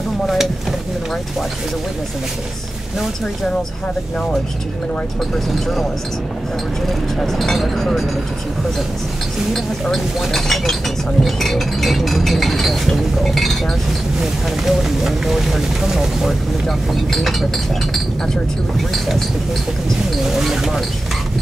Adnan Morayef of Human Rights Watch is a witness in the case. Military generals have acknowledged to human rights workers and journalists that virginity checks have occurred in the Egyptian prisons. Samira has already won a civil case on the issue, making virginity checks illegal. Now she's seeking accountability in a military criminal court from the gave her the check. After a two-week recess, the case will continue in mid-March.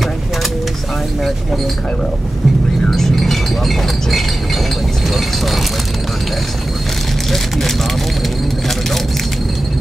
For NPR News, I'm Merritt Kennedy in Cairo. Readers who grew up on J.K. Rowling's books are waiting her next work. To be a novel.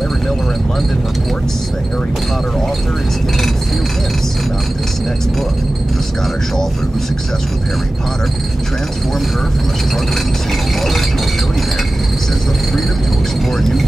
Larry Miller in London reports the Harry Potter author is giving few hints about this next book. The Scottish author whose success with Harry Potter transformed her from a struggling single mother to a billionaire says the freedom to explore new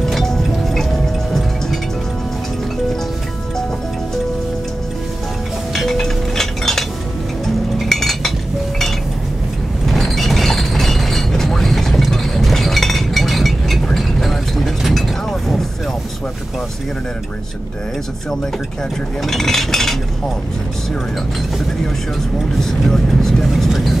internet in recent days. A filmmaker captured images of the of Homs in Syria. The video shows wounded civilians, demonstrators,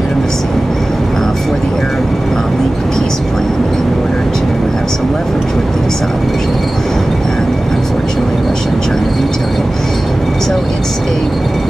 legitimacy uh, for the Arab uh, League peace plan in order to have some leverage with the Assad regime unfortunately, Russia and China vetoed it. So it's a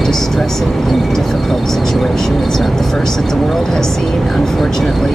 distressing and difficult situation. It's not the first that the world has seen, unfortunately,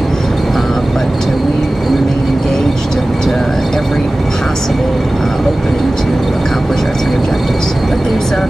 uh, but uh, we remain engaged and uh, every possible uh, opening to accomplish our three objectives. But there's a,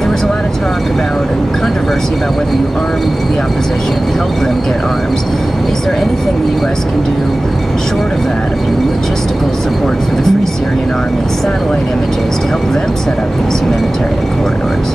there was a lot of talk about and controversy about whether you arm the opposition, help them get arms. Is there anything the U.S. can do short of that? I mean, logistical support for the Free Syrian Army, satellite images to help them set up these humanitarian corridors.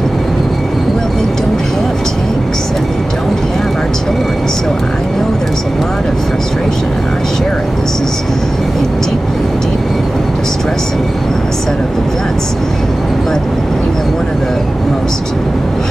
Well, they don't have tanks and they don't have artillery, so I know there's a lot of frustration and I share it. This is a deeply, deeply distressing uh, set of events, but you have one of the most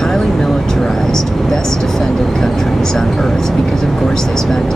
highly militarized, best defended countries on earth because, of course, they spent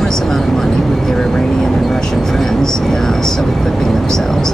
enormous amount of money with their Iranian and Russian friends, uh, so equipping themselves.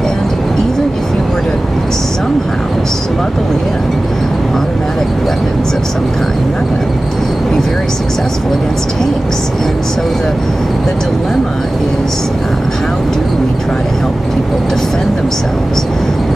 And even if you were to somehow smuggle in automatic weapons of some kind, you're not going to be very successful against tanks. And so the the dilemma is uh, how do we try to help people defend themselves?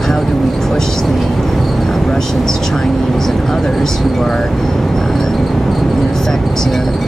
How do we push the uh, Russians, Chinese, and others who are uh, in effect uh,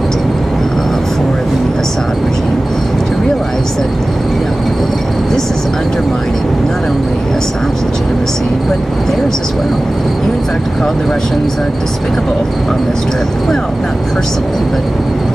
uh, for the Assad regime to realize that you know this is undermining not only Assad's legitimacy but theirs as well. You in fact called the Russians uh, despicable on this trip. Well, not personally, but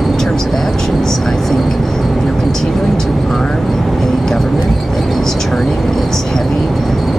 in terms of actions, I think you know continuing to arm a government that is turning its heavy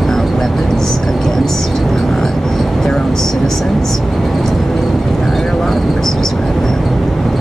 uh, weapons against uh, their own citizens. There are a lot of that.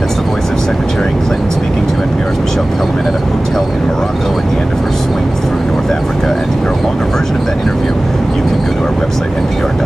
That's the voice of Secretary Clinton speaking to NPR's Michele Kelemen at a hotel in Morocco at the end of her swing through North Africa. And to hear a longer version of that interview, you can go to our website, npr.org.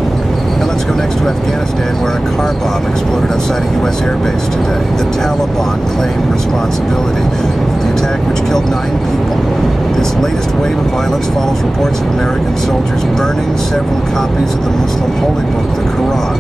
And let's go next to Afghanistan, where a car bomb exploded outside a U.S. airbase today. The Taliban claimed responsibility attack, which killed nine people. This latest wave of violence follows reports of American soldiers burning several copies of the Muslim holy book, the Quran.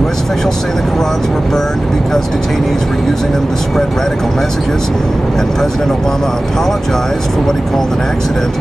U.S. officials say the Qurans were burned because detainees were using them to spread radical messages, and President Obama apologized for what he called an accident,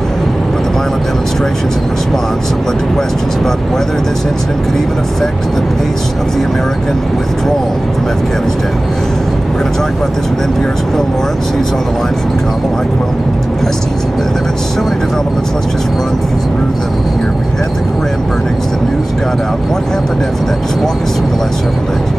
but the violent demonstrations in response have led to questions about whether this incident could even affect the pace of the American withdrawal from Afghanistan. Going to talk about this with NPR's Quil Lawrence. He's on the line from Kabul. Hi, Quil. Hi, Steve. There have been so many developments. Let's just run through them here. We had the Koran burnings. The news got out. What happened after that? Just walk us through the last several days.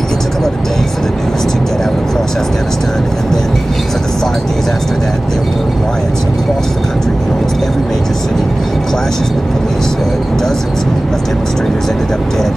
It, it took about a day for the news to get out across Afghanistan, and then for the five days after that, there were riots across the country in almost every major city, clashes with police. Uh, dozens of demonstrators ended up dead.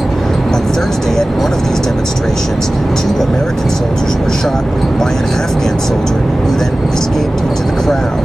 On Thursday, at one of these demonstrations, two American soldiers were shot by an Afghan soldier who then escaped into the crowd.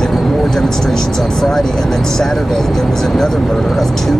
There were more demonstrations on Friday, and then Saturday there was another murder of two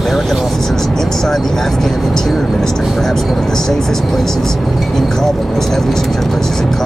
American officers inside the Afghan Interior Ministry, perhaps one of the safest places in Kabul, most heavily secured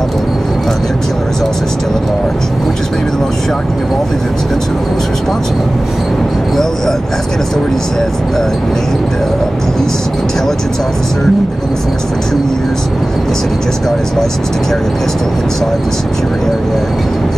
Kabul. Uh, their killer is also still at large. Which is maybe the most shocking of all these incidents. Who was responsible? Well, uh, Afghan authorities have uh, named uh, a police intelligence officer who'd been on the force for two years. They said he just got his license to carry a pistol inside the secure area.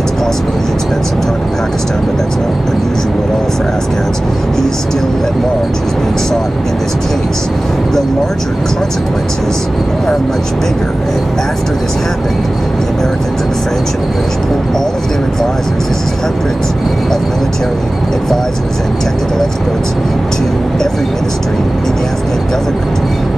It's possible he had spent some time in Pakistan, but that's not unusual at all for Afghans. He is still at large. He's being sought in this case. The larger consequences are much bigger. And after this happened, the Americans and the French and the British pulled all of their advisors. This is hundreds of military advisors and technical experts to every ministry in the Afghan government.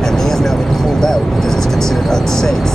And they have now been pulled out because it's considered unsafe.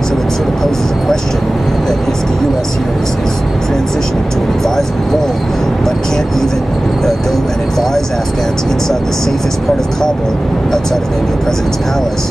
So it sort of poses a question that if the U.S. here is, is transitioning to an advisory role, but can't even uh, go and advise Afghans inside the safest part of Kabul, outside of the president's palace,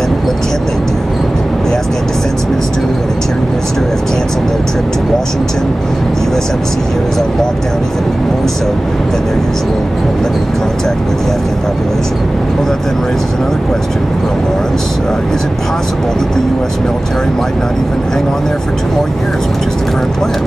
then what can they do? The Afghan defense minister and interior minister have canceled their trip to Washington. The U.S. Embassy here is on lockdown even more so than their usual limited contact with the Afghan population. Well, that then raises another question, Quil Lawrence. Uh, is it possible that the U.S. military might not even hang on there for two more years, which is the current plan?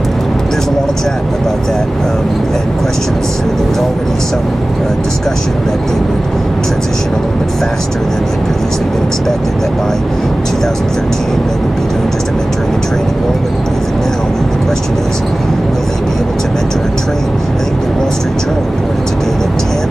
There's a lot of chat about that um, and questions. There was already some uh, discussion that they would transition a little bit faster than had previously been expected, that by 2013 they would be doing just a mentoring and training role. But even now, the question is, will they be able to mentor and train? I think the Wall Street Journal reported today that 10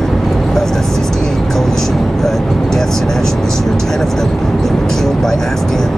of the 58 coalition uh, deaths in action this year, 10 of them, they were killed by Afghan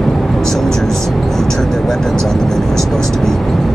soldiers who turned their weapons on the men who were supposed to be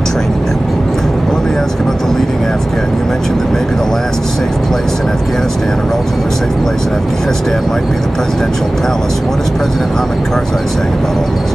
training them. Well, let me ask about leading Afghan. You mentioned that maybe the last safe place in Afghanistan, a relatively safe place in Afghanistan, might be the presidential palace. What is President Hamid Karzai saying about all this?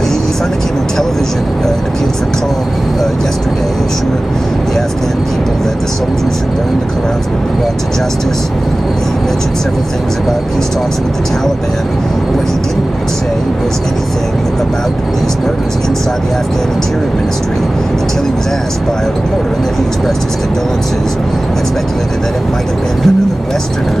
He, he finally came on television uh, and appealed for calm uh, yesterday, assured the Afghan people that the soldiers who burned the Qurans would be brought to justice. He mentioned several things about peace talks with the Taliban. What he didn't say was anything about these murders inside the Afghan Interior Ministry until he was asked by a reporter, and then he expressed his condolences and speculated that it might have been another Westerner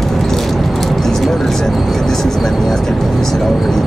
who did these murders, and this was when the Afghan police had already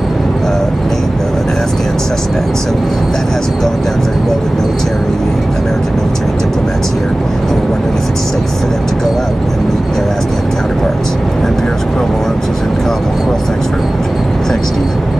uh, named uh, an Afghan suspect. So that hasn't gone down very well with military, American military diplomats here who are wondering if it's safe for them to go out and meet their Afghan counterparts. NPR's Quil Lawrence is in Kabul. Quil, thanks very much. Thanks, Steve.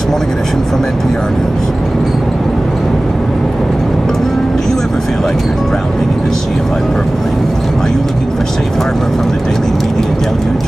It's Morning Edition from NPR News. Do you ever feel like you're drowning in the sea of hyperbole? Are you looking from the daily media deluge?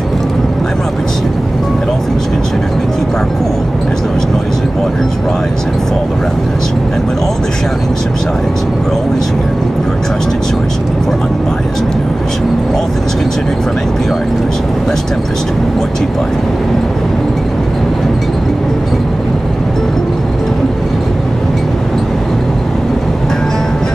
I'm Robert Siegel. At All Things Considered, we keep our cool as those noisy waters rise and fall around us. And when all the shouting subsides, we're always here, your trusted source for unbiased news. All Things Considered from NPR News. Less tempest, more tea party.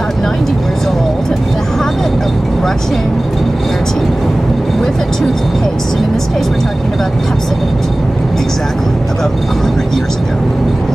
About 90 years old. The habit of brushing your teeth with a toothpaste. And in this case, we're talking about Pepsodent. Exactly. About 100 years ago,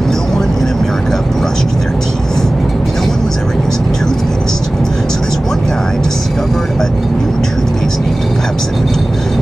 no one in America brushed their teeth. No one was ever using toothpaste. So this one guy discovered a new toothpaste named Pepsodent.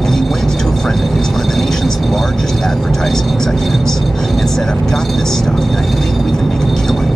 And he went to a friend of his, one of the nation's largest advertising executives, and said, I've got this stuff, and I think we can make a killing.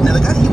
Now, the guy he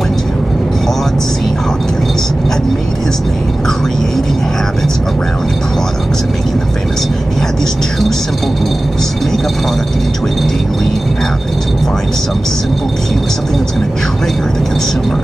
made his name creating habits around products and making them famous, he had these two simple rules. Make a product into a daily habit. Find some simple cue, something that's going to trigger the consumer.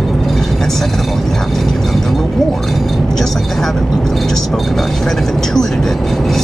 And second of all, you have to give them the reward. Just like the habit loop that we just spoke about, he kind of intuited it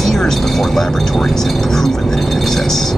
years before laboratories had proven that it exists.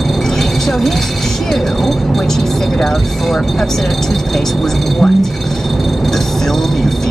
So his cue, which he figured out for Pepsodent toothpaste, was what?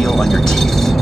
Feel on your teeth.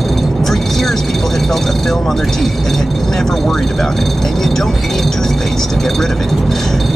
People had felt a film on their teeth and had never worried about it. And you don't need toothpaste to get rid of it.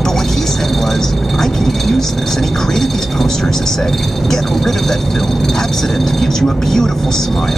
But what he said was, I can use this. And he created these posters that said, get rid of that film. Pepsodent gives you a beautiful smile.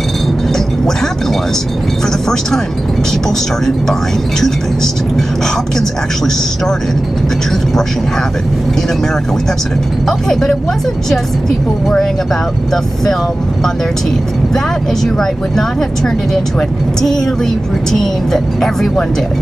And what happened was, for the first time, people started buying toothpaste. Hopkins actually started the toothbrushing habit in America with Pepsodent. Okay, but it wasn't just people worrying about the film on their teeth. That, as you write, would not have turned it into a daily routine that everyone did.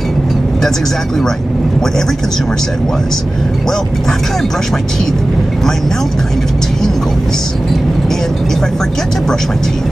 That's exactly right. What every consumer said was, well, after I brush my teeth, my mouth kind of tingles. And if I forget to brush my teeth,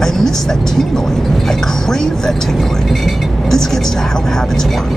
I miss that tingling. I crave that tingling. This gets to how habits work.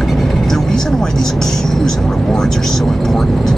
The reason why these cues and rewards are so important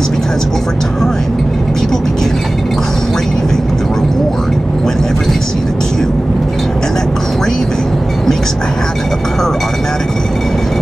is because over time, people begin craving the reward whenever they see the cue. And that craving makes a habit occur automatically.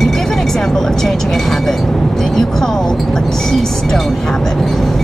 You give an example of changing a habit that you call a keystone habit.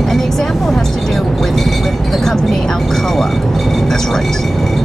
And the example has to do with, with the company Alcoa. That's right.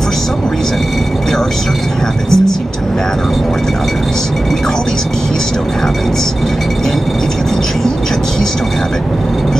For some reason, there are certain habits that seem to matter more than others. We call these keystone habits. And if you can change a keystone habit,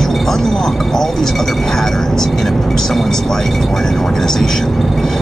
you unlock all these other patterns in a, someone's life or in an organization.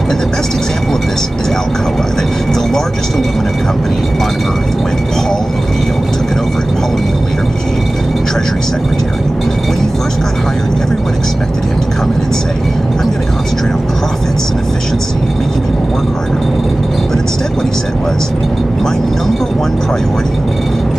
And the best example of this is Alcoa, the, the largest aluminum company on earth when Paul O'Neill took it over, and Paul O'Neill later became Treasury Secretary. When he first got hired, everyone expected him to come in and say, I'm going to concentrate on profits and efficiency, making people work harder. But instead, what he said was, My number one priority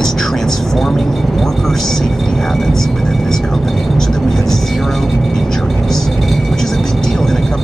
is transforming worker safety habits within this company so that we have zero injuries,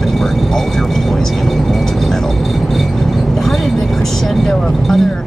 company where all of your employees handle molten metal. How did the crescendo of other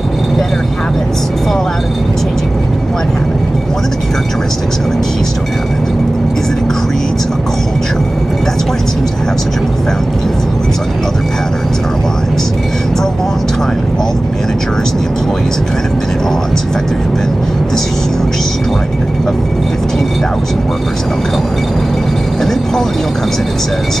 better habits fall out of changing one habit? One of the characteristics of a keystone habit is that it creates a culture. That's why it seems to have such a profound influence on other patterns in our lives. For a long time, all the managers and the employees had kind of been at odds. In fact, there had been this huge strike of 15,000 workers at Alcoa. Then Paul O'Neill comes in and says,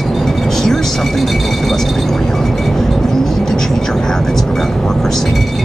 here's something that both of us can agree on. We need to change our habits around worker safety.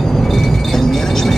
And management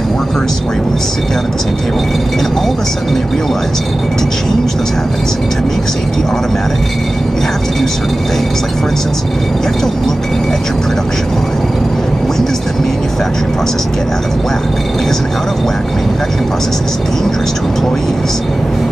and workers were able to sit down at the same table, and all of a sudden they realized to change those habits, to make safety automatic, you have to do certain things. Like, for instance, you have to look at your production line. When does the manufacturing process get out of whack? Because an out of whack manufacturing process is dangerous to employees.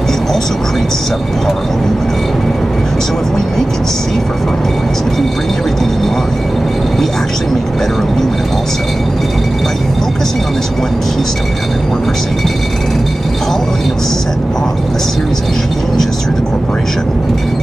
It also creates subpar aluminum. So if we make it safer for employees, if we bring everything in line, we actually make better aluminum also. By focusing on this one keystone habit, worker safety, Paul O'Neill set off a series of changes through the corporation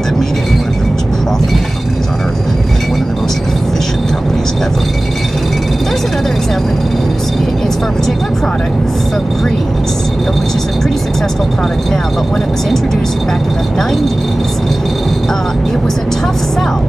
that made it one of the most profitable companies on earth and one of the most efficient companies ever. There's another example you use. It's for a particular product, Febreze, which is a pretty successful product now, but when it was introduced back in the 90s, uh, it was a tough sell.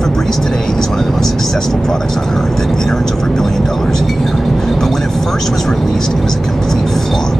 Febreze today is one of the most successful products on earth. It, it earns over a billion dollars a year. But when it first was released, it was a complete flop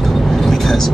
because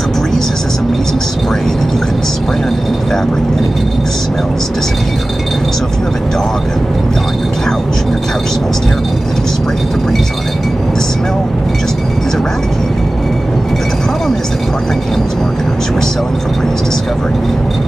Febreze is this amazing spray that you can spray on any fabric and it can make smells disappear. So if you have a dog on your couch your couch smells terrible, and you spray Febreze on it, the smell just is eradicated. But the problem is that Procter & Gamble's marketers who are selling Febreze discovered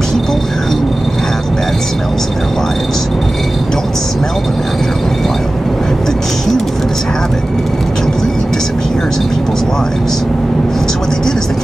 people who have bad smells in their lives don't smell them after a while. The cue for this habit completely disappears in people's lives. So what they did is they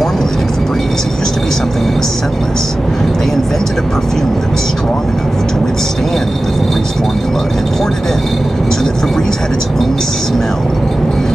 completely reformulated Febreze. It used to be something that was scentless. They invented a perfume that was strong enough to withstand the Febreze formula and poured it in so that Febreze had its own smell.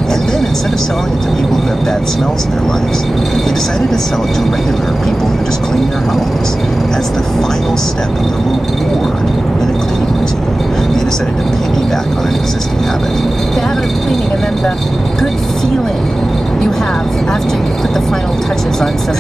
And then instead of selling it to people who have bad smells in their lives, they decided to sell it to regular people who just clean their homes as the final step of the reward in a cleaning routine. They decided to piggyback on an existing habit. The habit of cleaning and then the good feeling you have after you put the final touches on some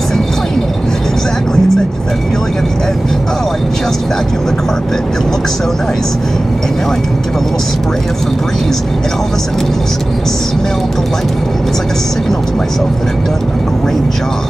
some cleaning. Exactly. It's that, it's that feeling at the end. Oh, I just vacuumed the carpet. It looks so nice. And now I can give a little spray of Febreze, and all of a sudden things smell delightful. It's like a signal to myself that I've done a great job.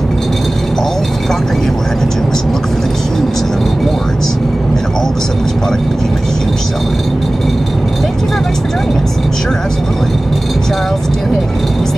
All Procter & Gamble had to do was look for the cues and the rewards, and all of a sudden this product became a huge seller. Thank you very much for joining us. Sure, absolutely.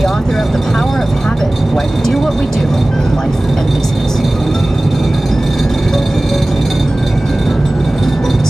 The author of The Power of Habit, Why We Do What We Do in Life and Business.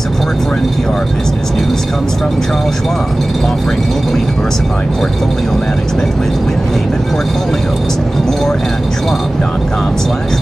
Support for NPR Business News comes from Charles Schwab, offering globally diversified portfolio management with Windhaven Portfolios. More at schwab.com slash.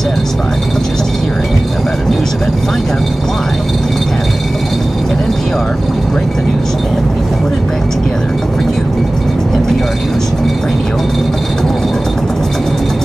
Satisfied with just hearing about a news event. Find out why it happened. At NPR, we break the news and we put it back together for you. NPR News, radio, your world.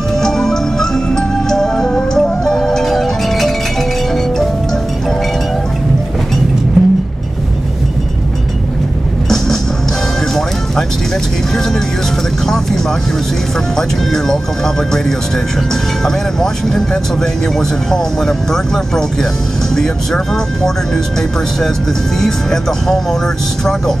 Says the thief and the homeowner struggled.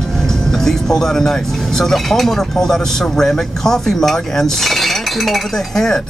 The thief pulled out a knife, so the homeowner pulled out a ceramic coffee mug and smacked him over the head.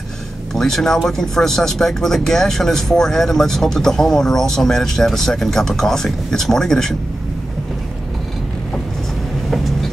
Police are now looking for a suspect with a gash on his forehead, and let's hope that the homeowner also managed to have a second cup of coffee. It's Morning Edition.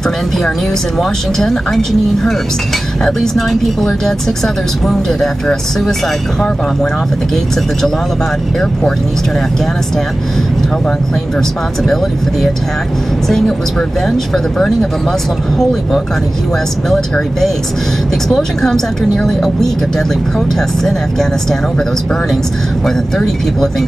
From NPR News in Washington, I'm Jeanine Herbst. At least nine people are dead, six others wounded after a suicide car bomb went off at the gates of the Jalalabad airport in eastern Afghanistan. Taliban claimed responsibility for the attack, saying it was revenge for the burning of a Muslim holy book on a U.S. military base. The explosion comes after nearly a week of deadly protests in Afghanistan over those burnings. More than 30 people have been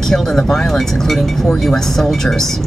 killed in the violence, including four U.S. soldiers.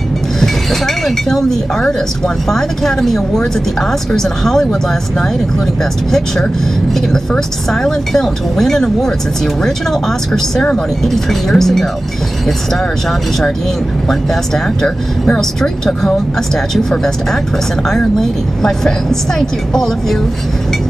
The silent film The Artist won five Academy Awards at the Oscars in Hollywood last night, including Best Picture. Became the first silent film to win an award since the original Oscar ceremony 83 years ago. Its star, Jean Dujardin, won Best Actor. Meryl Streep took home a statue for Best Actress in Iron Lady. my friends, thank you, all of you,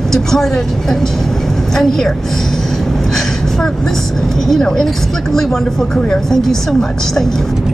departed and and here for this, you know, inexplicably wonderful career. Thank you so much. Thank you.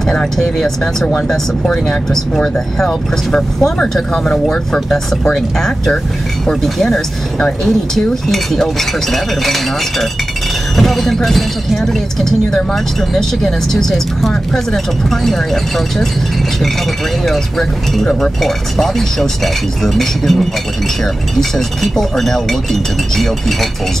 And Octavia Spencer won Best Supporting Actress for The Help. Christopher Plummer took home an award for Best Supporting Actor for Beginners. Now, at 82, he's the oldest person ever to win an Oscar. Republican presidential candidates continue their march through Michigan as Tuesday's pri- presidential primary approaches. Michigan Public Radio's Rick Pluta reports. Bobby Schostak is the Michigan Republican chairman. He says people are now looking to the GOP hopefuls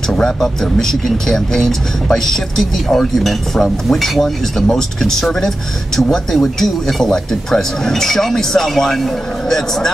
to wrap up their Michigan campaigns by shifting the argument from which one is the most conservative to what they would do if elected president. Show me someone that's not